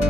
Me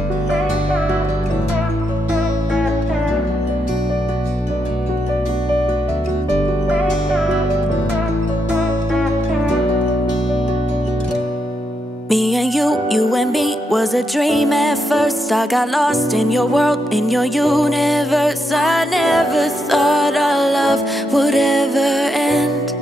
and you, you and me was a dream at first. I got lost in your world, in your universe. I never thought our love would ever end.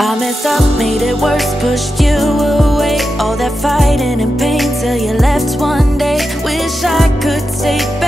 I messed up, made it worse, pushed you away. All that fighting and pain could take back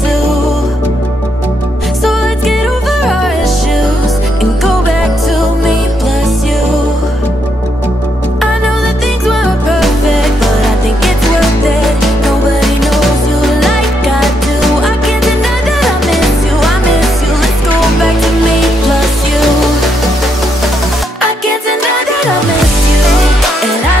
and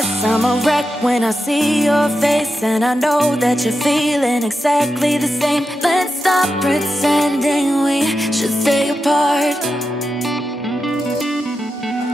mess, I'm a wreck when I see your face, and I know that you're feeling exactly the same. Let's stop pretending we should stay apart.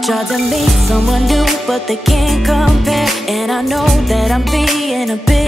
Tried to meet someone new, but they can't compare. And I know that I'm being a bit